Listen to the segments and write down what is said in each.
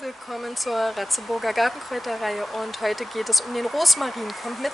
willkommen zur Ratzeburger Gartenkräuterreihe und heute geht es um den Rosmarin. Kommt mit!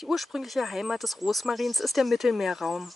Die ursprüngliche Heimat des Rosmarins ist der Mittelmeerraum.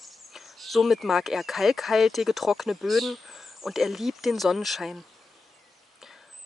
Somit mag er kalkhaltige, trockene Böden und er liebt den Sonnenschein.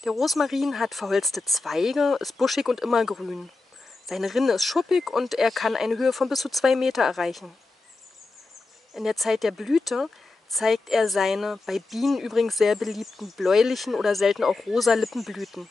Der Rosmarin hat verholzte Zweige, ist buschig und immergrün. Seine Rinde ist schuppig und er kann eine Höhe von bis zu zwei Meter erreichen. In der Zeit der Blüte zeigt er seine bei Bienen übrigens sehr beliebten bläulichen oder selten auch rosa Lippenblüten.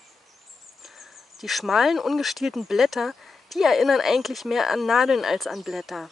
Die schmalen, ungestielten Blätter, die erinnern eigentlich mehr an Nadeln als an Blätter.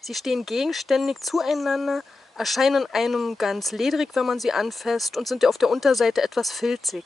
Sie stehen gegenständig zueinander, erscheinen einem ganz ledrig, wenn man sie anfasst, und sind auf der Unterseite etwas filzig.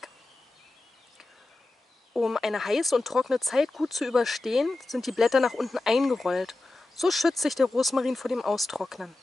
Um eine heiße und trockene Zeit gut zu überstehen, sind die Blätter nach unten eingerollt. So schützt sich der Rosmarin vor dem Austrocknen.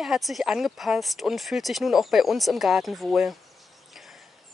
Er hat sich angepasst und fühlt sich nun auch bei uns im Garten wohl.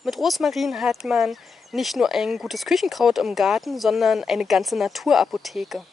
Mit Rosmarin hat man nicht nur ein gutes Küchenkraut im Garten, sondern eine ganze Naturapotheke.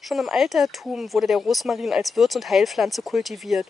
Schon im Altertum wurde der Rosmarin als Würz- und Heilpflanze kultiviert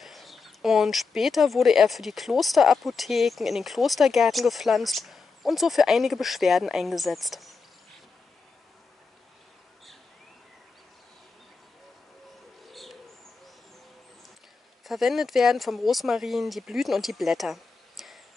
und später wurde er für die Klosterapotheken in den Klostergärten gepflanzt und so für einige Beschwerden eingesetzt. Verwendet werden vom Rosmarin die Blüten und die Blätter.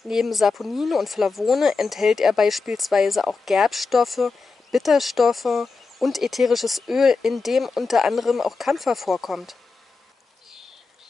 Neben Saponine und Flavone enthält er beispielsweise auch Gerbstoffe, Bitterstoffe und ätherisches Öl, in dem unter anderem auch Kampfer vorkommt.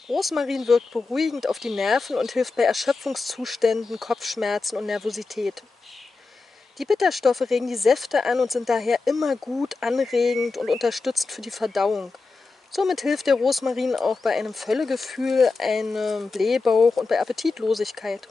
Rosmarin wirkt beruhigend auf die Nerven und hilft bei Erschöpfungszuständen, Kopfschmerzen und Nervosität. Die Bitterstoffe regen die Säfte an und sind daher immer gut anregend und unterstützt für die Verdauung. Somit hilft der Rosmarin auch bei einem Völlegefühl, einem Blähbauch und bei Appetitlosigkeit.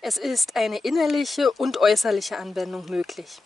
Es ist eine innerliche und äußerliche Anwendung möglich.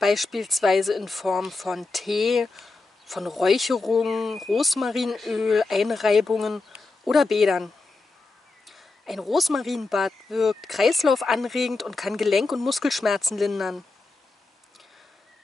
Beispielsweise in Form von Tee, von Räucherungen, Rosmarinöl, Einreibungen oder Bädern. Ein Rosmarinbad wirkt kreislaufanregend und kann Gelenk- und Muskelschmerzen lindern.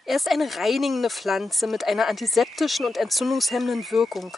Er ist eine reinigende Pflanze mit einer antiseptischen und entzündungshemmenden Wirkung.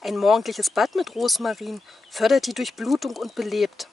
Ein morgendliches Bad mit Rosmarin fördert die Durchblutung und belebt.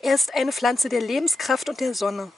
Er ist eine Pflanze der Lebenskraft und der Sonne.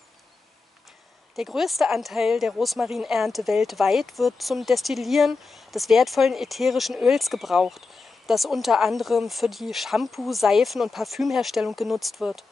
Der größte Anteil der Rosmarinernte weltweit wird zum Destillieren des wertvollen ätherischen Öls gebraucht, das unter anderem für die Shampoo-, Seifen- und Parfümherstellung genutzt wird.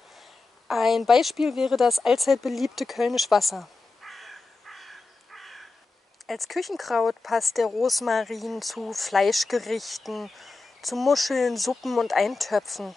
Ein Beispiel wäre das allzeit beliebte Kölnisch Wasser. Als Küchenkraut passt der Rosmarin zu Fleischgerichten, zu Muscheln, Suppen und Eintöpfen.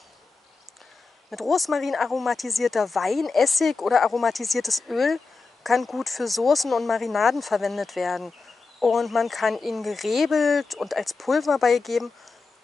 Mit Rosmarin aromatisierter Wein, Essig oder aromatisiertes Öl kann gut für Soßen und Marinaden verwendet werden. Und man kann ihn gerebelt und als Pulver beigeben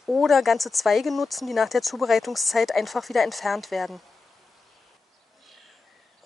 oder ganze Zweige nutzen, die nach der Zubereitungszeit einfach wieder entfernt werden.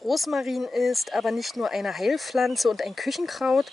Rosmarin ist aber nicht nur eine Heilpflanze und ein Küchenkraut,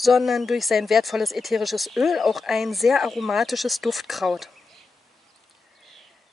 sondern durch sein wertvolles ätherisches Öl auch ein sehr aromatisches Duftkraut.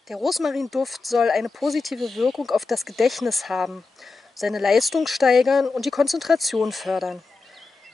Der Rosmarinduft soll eine positive Wirkung auf das Gedächtnis haben, seine Leistung steigern und die Konzentration fördern.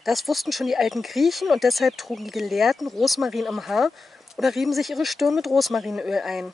Das wussten schon die alten Griechen und deshalb trugen die Gelehrten Rosmarin im Haar oder rieben sich ihre Stirn mit Rosmarinöl ein.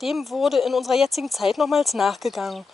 Dem wurde in unserer jetzigen Zeit nochmals nachgegangen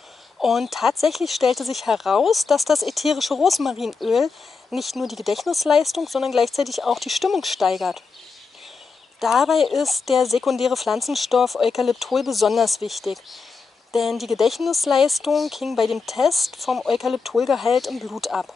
und tatsächlich stellte sich heraus, dass das ätherische Rosmarinöl nicht nur die Gedächtnisleistung, sondern gleichzeitig auch die Stimmung steigert. Dabei ist der sekundäre Pflanzenstoff Eukalyptol besonders wichtig, denn die Gedächtnisleistung hing bei dem Test vom Eukalyptolgehalt im Blut ab.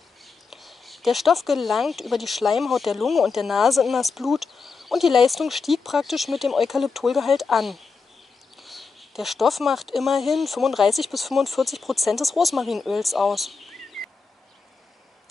Der Stoff gelangt über die Schleimhaut der Lunge und der Nase in das Blut und die Leistung stieg praktisch mit dem Eukalyptolgehalt an. Der Stoff macht immerhin 35 bis 45 Prozent des Rosmarinöls aus.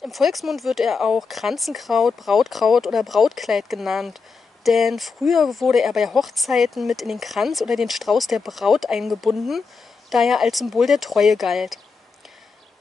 Im Volksmund wird er auch Kranzenkraut, Brautkraut oder Brautkleid genannt, denn früher wurde er bei Hochzeiten mit in den Kranz oder den Strauß der Braut eingebunden, da er als Symbol der Treue galt.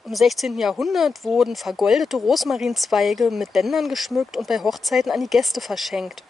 Im 16. Jahrhundert wurden vergoldete Rosmarinzweige mit Bändern geschmückt und bei Hochzeiten an die Gäste verschenkt.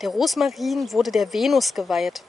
Der Rosmarin wurde der Venus geweiht.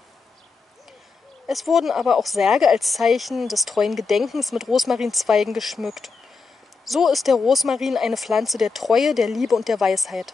Es wurden aber auch Särge als Zeichen des treuen Gedenkens mit Rosmarinzweigen geschmückt. So ist der Rosmarin eine Pflanze der Treue, der Liebe und der Weisheit.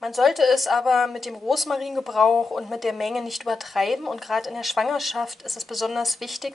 Man sollte es aber mit dem Rosmaringebrauch und mit der Menge nicht übertreiben und gerade in der Schwangerschaft ist es besonders wichtig,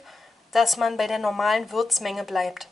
dass man bei der normalen Würzmenge bleibt.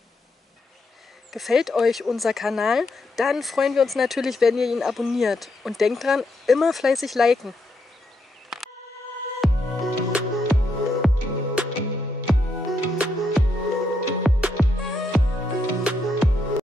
Gefällt euch unser Kanal? Dann freuen wir uns natürlich, wenn ihr ihn abonniert. Und denkt dran, immer fleißig liken.